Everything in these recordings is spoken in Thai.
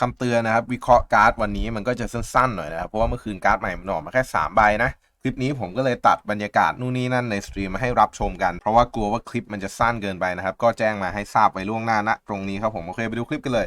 คำเตือนนะครับ วิเคราะห์การ์ดวันนี้มันก็จะสั้นๆหน่อยนะครับ เพราะว่าเมื่อคืนการ์ดใหม่มันออกมาแค่ 3 ใบนะ คลิปนี้ผมก็เลยตัดบรรยากาศนู่นนี่นั่นในสตรีมมาให้รับชมกัน เพราะว่ากลัวว่าคลิปมันจะสั้นเกินไปนะครับ ก็แจ้งมาให้ทราบไว้ล่วงหน้าณตรงนี้ครับผมโอเคไปดูคลิปกันเลย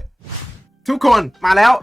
ทุกคนมาแล้ว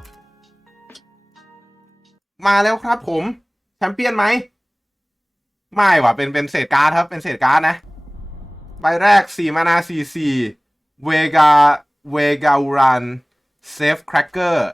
มาแล้วครับผมแชมเปี้ยนไหมไม่ว่ะเป็นเป็นเศษการ์ดครับเป็นเศษการ์ดนะใบแรก4มานา4 4เวกาเวกาอุรัน เซฟแครกเกอร์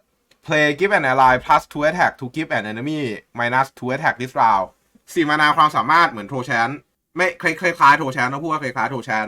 play give an ally plus 2 attack to give an enemy minus 2 attack this round 4มานาความสามารถเหมือนโทแชนไม่คล้ายคล้ายๆโทแชนนะพูดว่าคล้ายๆโทแชน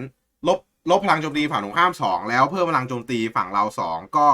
ลบลบพลังโจมตีฝั่งตรงข้าม 2 แล้วเพิ่มพลังโจมตีฝั่งเรา 2 ก็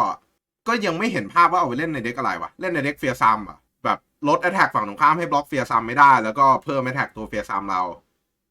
ก็ยังไม่เห็นภาพว่าเอาไปเล่นในเด็กอะไรวะ เล่นในเด็กเฟียซัมอะแบบลด attack ฝั่งตรงข้ามให้บล็อกเฟียซัมไม่ได้ แล้วก็เพิ่ม attack ตัวเฟียซัมเรา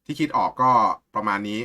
ที่คิดออกก็ประมาณนี้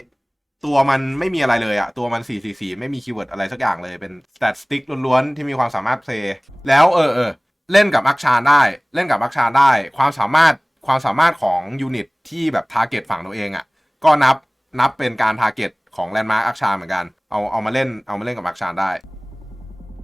ตัวมันไม่มีอะไรเลยอะตัวมัน 444 ไม่มีคีย์เวิร์ดอะไรสักอย่างเลยเป็นส t ต t สติ๊กล้วนๆ ที่มีความสามารถเพลย์แล้วเออเออเล่นกับอักชาได้เล่นกับอักชาได้ ความสามารถความสามารถของยูนิตที่แบบทาร์เก็ตฝั่งตัวเองอะก็นับนับเป็นการทาร์เก็ตของแลนด์มาร์กอักชาเหมือนกันเอาเอามาเล่นเอามาเล่นกับอักชาได้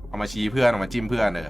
เอามาชี้เพื่อนเอามาจิ้มเพื่อนเลย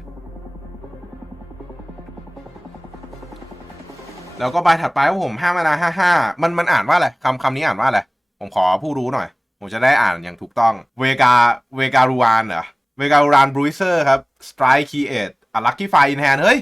แล้วก็ใบถัดไปว่าผมห้ามานาห้าห้ามันมันอ่านว่าอะไรคำคำนี้อ่านว่าอะไร ผมขอผู้รู้หน่อย ผมจะได้อ่านอย่างถูกต้อง เวกา เวการูวานเหรอ เวการูวานบรูเซอร์ครับสไตร์คีเอทอะลักกี้ไฟอินแฮนเฮ้ย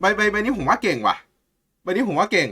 ใบใบใบนี้ผมว่าเก่งว่ะใบนี้ผมว่าเก่ง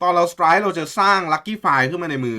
ตอนเราสไตร์เราจะสร้างลักกี้ไฟขึ้นมาในมือ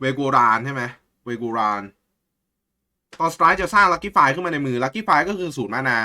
เวกูรานใช่ไหมเวกูรานตอนสไตร์จะสร้างลักกี้ไฟขึ้นมาในมือลักกี้ไฟก็คือศูนย์มานา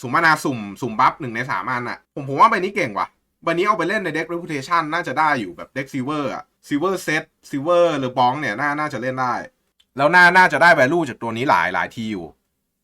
ศูนย์มานาสุ่มสุ่มบัฟหนึ่งในสามอันอะผมผมว่าใบนี้เก่งว่ะใบนี้เอาไปเล่นในเด็ก reputation น่าจะได้อยู่แบบเด็กซิลเวอร์อะ ซิลเวอร์เซตซิลเวอร์หรือบองเนี่ยน่าน่าจะเล่นได้ แล้วน่าน่าจะได้ value จากตัวนี้หลายหลายทีอยู่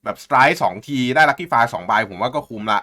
แบบสไตร์สองทีได้ลัคกี้ไฟสองใบผมว่าก็คุ้มละ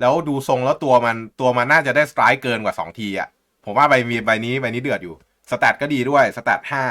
แล้วดูทรงแล้วตัวมันตัวมันน่าจะได้สไตร์เกินกว่าสองทีอะผมว่าใบมีใบนี้ใบนี้เดือดอยู่สแตทก็ดีด้วยสแตทห้า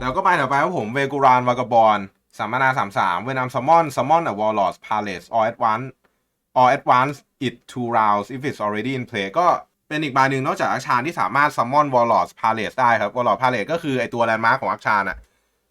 แล้วก็ไปต่อไปว่าผมเวกูรานวากาบอล สามนาสามสามเวนามซัมมอนซัมมอนอะวอลลอสพาเลสออ advance or advance it two rounds if it's already in play ก็เป็นอีกใบหนึ่งนอกจากอักชานที่สามารถซัมมอนวอลลอสพาเลสได้ครับวอลลอสพาเลสก็คือไอตัวแลนด์มาร์คของอักชานอะ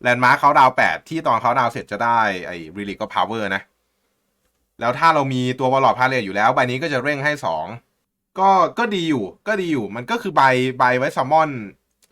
แลนด์มาร์คเขาดาวแปดที่ตอนเขาดาวเสร็จจะได้ไอรีลิกก็พาวเวอร์นะ แล้วถ้าเรามีตัววอลลอสพาเลสอยู่แล้วใบนี้ก็จะเร่งให้สองก็ก็ดีอยู่ก็ดีอยู่มันก็คือใบใบไว้ซัมมอน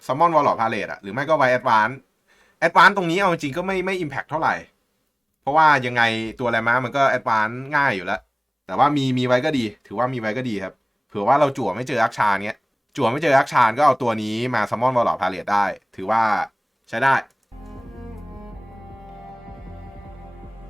ซัมมอนวอลลอสพาเลสอะหรือไม่ก็ไว้แอดวาน แอดวานตรงนี้เอาจริงก็ไม่ไม่อิมแพ t เท่าไหร่ เพราะว่ายังไงตัวแรม้ามันก็แอดวานง่ายอยู่แล้ว แต่ว่ามีมีไว้ก็ดี ถือว่ามีไว้ก็ดีครับ เผื่อว่าเราจั่วไม่เจออักชาเนี้ย จั่วไม่เจออักชานก็เอาตัวนี้มาซัมมอนวอลล์พาเลตได้ ถือว่าใช้ได้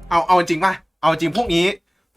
เอาเอาจริงป่ะ เอาจริงพวกนี้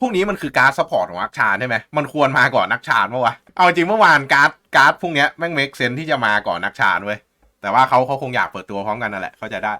พวกนี้มันคือการ์ดซัพพอร์ตของอักชานใช่ไหมมันควรมาก่อนนักชานปะวะ เอาจริงเมื่อวานการ์ดการ์ดพวกเนี้ยแม่งเมกเซนที่จะมาก่อนนักชานเว้ย แต่ว่าเขาเขาคงอยากเปิดตัวพร้อมกันนั่นแหละเข้าใจได้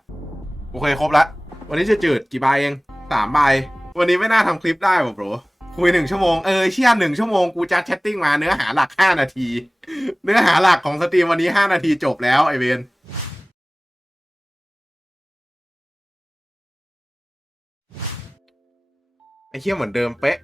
โอเคครบละ วันนี้จะจืดกี่ใบเองสามใบ วันนี้ไม่น่าทำคลิปได้ป่ะโบรคุยหนึ่งชั่วโมง เออเชี่ยหนึ่งชั่วโมงกูจะแชทติ้งมาเนื้อหาหลักห้านาที เนื้อหาหลักของสตรีมวันนี้ห้านาทีจบแล้วไอเวนไอเชี่ยเหมือนเดิมเป๊ะ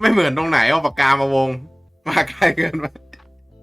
ไม่เหมือนตรงไหนเอาปากกามาวง มาไกลเกินไป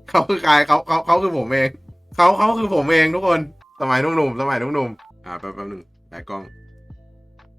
เขาคือใครเขาเขาเขาคือผมเอง เขาเขาคือผมเองทุกคน สมัยหนุ่มๆสมัยหนุ่มๆอ่าแป๊บแป๊บหนึ่งแบกกล้อง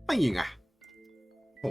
ไม่ยิงอะโห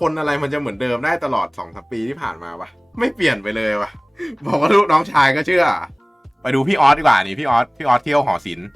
คนอะไรมันจะเหมือนเดิมได้ตลอดสองสามปีที่ผ่านมาวะไม่เปลี่ยนไปเลยวะบอกว่าลูกน้องชายก็เชื่อ ไปดูพี่ออสดีกว่านี่พี่ออสพี่ออสเที่ยวหอศิลป์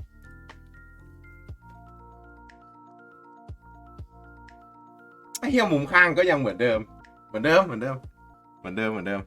ไอ้เฮียมุมข้างก็ยังเหมือนเดิม เหมือนเดิมเหมือนเดิม เหมือนเดิมเหมือนเดิม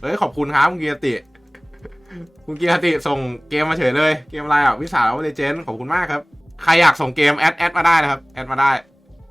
เฮ้ยขอบคุณครับคุณเกียรติ คุณเกียรติส่งเกมมาเฉยเลย เกมอะไรอะวิสาเลเจนขอบคุณมากครับ ใครอยากส่งเกมแอดแอดมาได้นะครับ แอดมาได้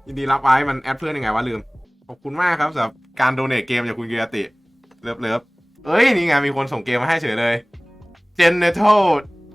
ยินดีรับไว้ มันแอดเพื่อนยังไงวะลืม ขอบคุณมากครับสำหรับการโดเนทเกมจากคุณเกียรติ เลิฟเลิฟเอ้ยนี่ไงมีคนส่งเกมมาให้เฉยเลย Genital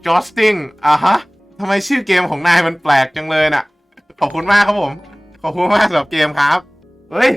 josting อะฮะทำไมชื่อเกมของนายมันแปลกจังเลยน่ะ ขอบคุณมากครับผม ขอบคุณมากสำหรับเกมครับ เฮ้ย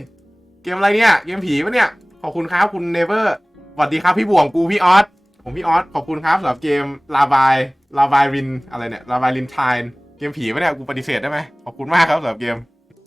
เกมอะไรเนี่ย เกมผีปะเนี่ย อบคุณครับคุณเนเวอร์สวัสดีครับพี่บวงกูพี่ออสผมพี่ออสขอบคุณครับสำหรับเกมลาบายลาบายรินอะไรเนี่ยลาบายรินทน์เกมผีปะเนี่ยกูปฏิเสธได้ไหมขอบคุณมากครับสำหรับเกม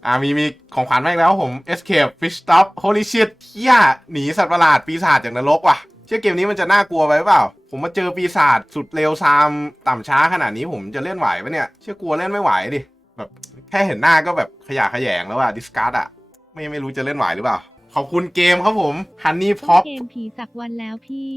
อ่ามีมีของขวัญมาอีกแล้วผม Escape Fish Stop Holy shit เฮียหนีสัตว์ประหลาดปีศาจจากนรกว่ะเชื่อเกมนี้มันจะน่ากลัวไปหรือเปล่า ผมมาเจอปีศาจสุดเร็วซามต่ำช้าขนาดนี้ผมจะเล่นไหวปะเนี่ย เชื่อกลัวเล่นไม่ไหวดิแบบแค่เห็นหน้าก็แบบขยะขยงแล้วอะดิสการ์ดอะไม่ไม่รู้จะเล่นไหวหรือเปล่า ขอบคุณเกมครับผม Honey ต้น Pop เกมผีสักวันแล้วพี่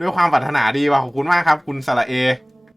ด้วยความปรารถนาดีว่ะขอบคุณมากครับ คุณสระเอ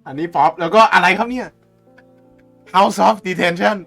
อันนี้ป๊อปแล้วก็อะไรครับเนี่ย House of Detention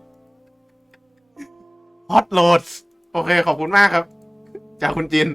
Hot Loads โอเค ขอบคุณมากครับ จากคุณจิน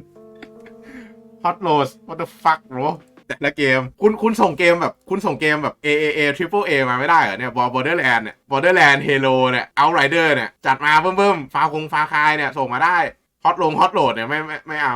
Hot Loads what the fuck bro แต่ละเกม คุณคุณส่งเกมแบบ คุณส่งเกมแบบ A A A Triple A มาไม่ได้เหรอเนี่ย Borderland เนี่ย Borderland Halo เนี่ย Outrider เนี่ย จัดมาเบิ่มๆฟาคงฟาคายเนี่ย ส่งมาได้ Hot ลง Hot Load เนี่ยไม่ไม่ไม่เอา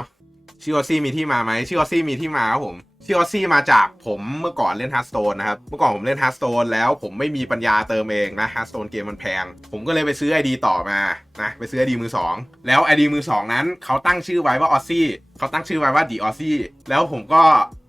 ชิออซี่มีที่มาไหมชิออซี่มีที่มาครับผมชิออซี่มาจากผมเมื่อก่อนเล่นฮ a ร์ t สโตนนะครับ เมื่อก่อนผมเล่นฮ a ร์ t สโตนแล้วผมไม่มีปัญญาเติมเองนะฮ a ร์ t สโตนเกมมันแพง ผมก็เลยไปซื้อ ID ต่อมานะไปซื้อ ID มือ2แล้ว ID มือ2นั้นเขาตั้งชื่อไว้ว่าออซี่เขาตั้งชื่อไว้ว่าดีออซี่แล้วผมก็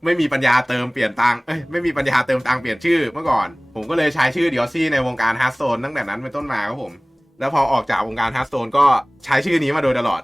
ไม่มีปัญญาเติมเปลี่ยนตังเอ้ยไม่มีปัญญาเติมตังเปลี่ยนชื่อเมื่อก่อน ผมก็เลยใช้ชื่อดีออซี่ในวงการฮ a ร์ t สโตนตั้งแต่นั้นเป็นต้นมาครับผมแล้วพอออกจากวงการฮ a ร์ t สโตนก็ใช้ชื่อนี้มาโดยตลอด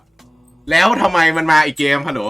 แล้วทำไมมันมาอีกเกมฮัลโหล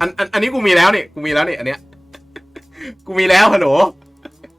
อันอันอันนี้กูมีแล้วนี่กูมีแล้วนี่อันเนี้ยกูมีแล้วฮัลโหล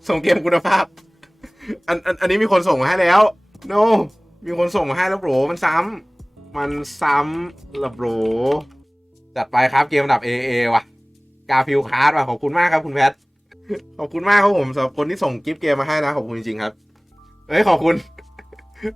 ส่งเกมคุณภาพ อันอันอันนี้มีคนส่งมาให้แล้ว no มีคนส่งมาให้แล้วโบรมันซ้ำมันซ้ำละโบรจัดไปครับเกมระดับ AA ว่ะ กาฟิลคาร์ดว่ะขอบคุณมากครับคุณแพทขอบคุณมากครับผมสำหรับคนที่ส่งกิฟต์เกมมาให้นะขอบคุณจริงๆครับ เอ้ยขอบคุณ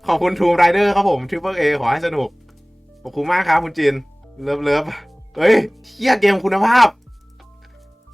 ขอบคุณทูมไรเดอร์ครับผมทริปเปิลเอขอให้สนุก ขอบคุณมากครับคุณจินเลิฟเลิฟเฮ้ยเทียเกมคุณภาพ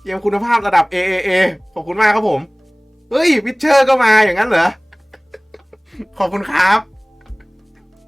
เกมคุณภาพระดับ AAA ขอบคุณมากครับผม เฮ้ยวิ t เชอร์ก็มาอย่างนั้นเหรอ ขอบคุณครับ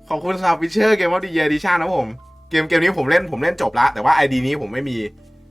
ขอบคุณสำหรับวิ t เชอร์เกมว่าดีเยดิชั่นนะผม เกมเกมนี้ผมเล่นผมเล่นจบละแต่ว่า ID นี้ผมไม่มี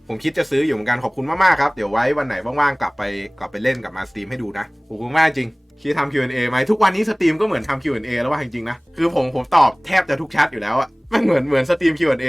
ผมคิดจะซื้ออยู่เหมือนกันขอบคุณมากๆครับ เดี๋ยวไว้วันไหนว่างๆกลับไปกลับไปเล่นกลับมาสตรีมให้ดูนะขอบคุณมากจริงคิดทำ Q&A ไหมทุกวันนี้สตรีมก็เหมือนทำ Q&A แล้วว่าจริงๆนะ คือผมผมตอบแทบจะทุกแชทอยู่แล้วอะ ไม่เหมือนเหมือนสตรีม Q&A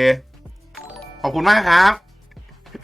ขอบคุณมากครับ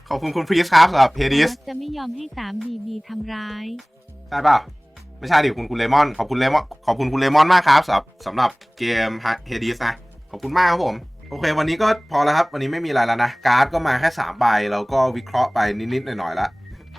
ขอบคุณคุณพรีสครับสำหรับเฮดิสจะไม่ยอมให้ 3BB ทำร้ายใช่เปล่าไม่ใช่ดิคุณคุณเลมอนขอบคุณเลมอนขอบคุณคุณเลมอนมากครับสำหรับสำหรับเกมเฮดิสนะขอบคุณมากครับผมโอเค วันนี้ก็พอแล้วครับ วันนี้ไม่มีอะไรแล้วนะ การ์ดก็มาแค่3ใบแล้วก็วิเคราะห์ไปนิดๆหน่อยๆแล้ว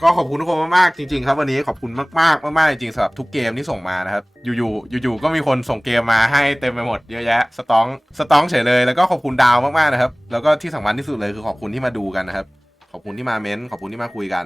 ก็ขอบคุณทุกคนมากๆจริงๆครับวันนี้ขอบคุณมากๆมากๆจริงๆสำหรับทุกเกมที่ส่งมานะครับอยู่ๆอยู่ๆก็มีคนส่งเกมมาให้เต็มไปหมดเยอะแยะสตองสตองเฉยเลยแล้วก็ขอบคุณดาวมากๆนะครับแล้วก็ที่สำคัญที่สุดเลยคือขอบคุณที่มาดูกันนะครับขอบคุณที่มาเม้นต์ขอบคุณที่มาคุยกัน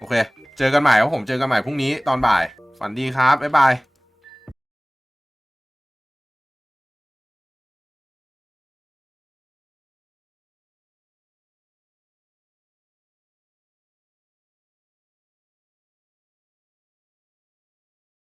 โอเค เจอกันใหม่ครับผมเจอกันใหม่พรุ่งนี้ตอนบ่ายฝันดีครับบ๊ายบาย